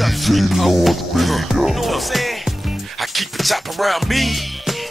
What up, J Lord You know what I'm saying? I keep a chop around me.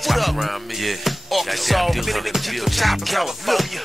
What up? around me. Yeah. Arkansas, Goddamn minute deal, keep deal. a chop, California.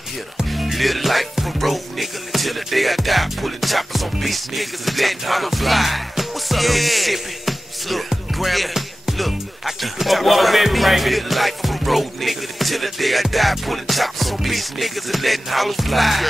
Live life for road nigga until the day I die. Pulling choppers on beast niggas and letting hollow fly. What's up, Mississippi? Look, Grammy. Look, I keep oh, a chop Well, around baby, me. right here. Live life for road nigga until the day I die. Pulling choppers on beast niggas and letting hollow fly.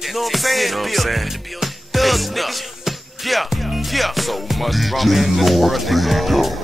You know what I'm saying? You know what I'm saying? Thugs, nigga. Yeah, yeah. So much drama in this world,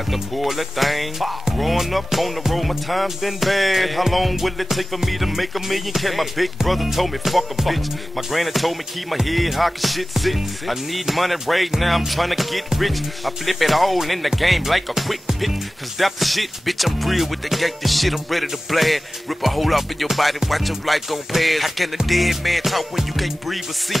to pull that thing. Growing up on the road, my time's been bad. How long will it take for me to make a million? Can my big brother told me fuck a bitch. My granny told me keep my head high, cause shit sit. I need money right now, I'm trying to get rich. I flip it all in the game like a quick pick, cause that's the shit. Bitch, I'm real with the gangsta shit, I'm ready to blast. Rip a hole off in your body, watch your life gon' pass. How can a dead man talk when you can't breathe or see?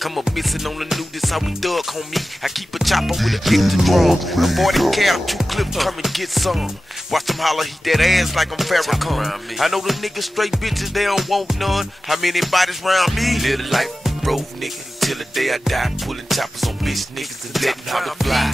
Come up missing on the new, this how we thug, homie. I keep a chopper with a extra drum. A 40 cal, two clips, come and get some. Watch them holler, heat that ass like I'm Farrakhan. around me. I know the niggas straight bitches, they don't want none. How many bodies round me? Live the life of a road nigga till the day I die. Pulling choppers on bitch niggas and letting holler fly.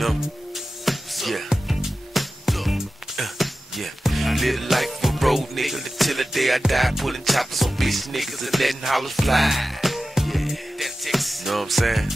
No. Yeah. Uh, yeah. Live the life of a road nigga until the day I die. Pulling choppers on bitch niggas and letting hollers fly. Yeah. That Texas. Know what I'm saying?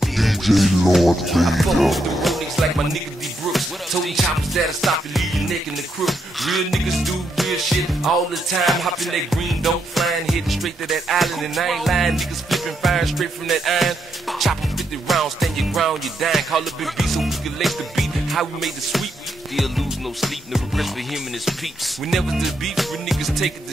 DJ Lord Fuck Bingo. with the roadies like my nigga D Brooks. Told them choppers that'll stop you, leave your neck in the crook. Real niggas do real shit all the time. Hop in that green, don't flying, heading straight to that island. And I ain't lying, niggas flipping fire straight from that iron. Chopper 50 rounds, stand your ground, you dying. Call up and beat so we can lace the beat. How we made the sweep. Still lose no sleep, no regrets for him and his peeps. We never did beef when niggas take it the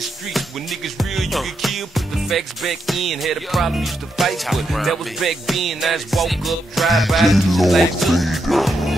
streets. When niggas real, you get killed, put the facts back in. Had a problem, used to fight, but that was back then. Now it's walk up, drive by, J Lord black Bingo.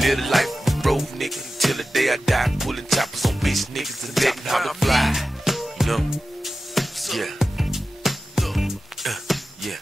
Live the life of a road nigga till the day I die. Pulling choppers on bitch niggas and letting holler fly. You know? Yeah. Uh, yeah.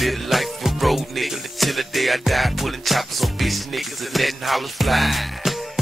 Live the life of a road nigga until the day I die. Pulling choppers on bitch niggas and letting hollers fly.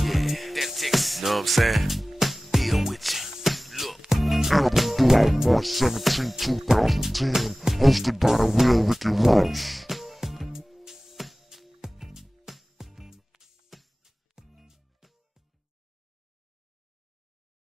Yeah. That Texas. Know what I'm saying? Deal with you. Look. Album due out March 17, 2010. Hosted by the real Ricky Ross.